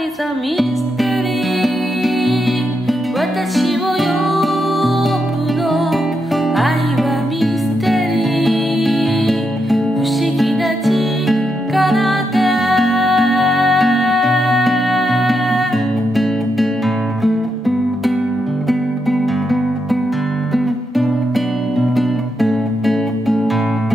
is a miss.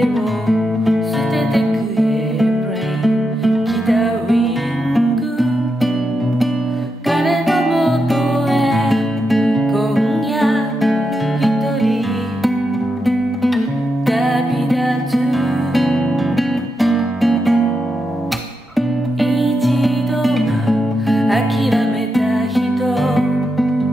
Table.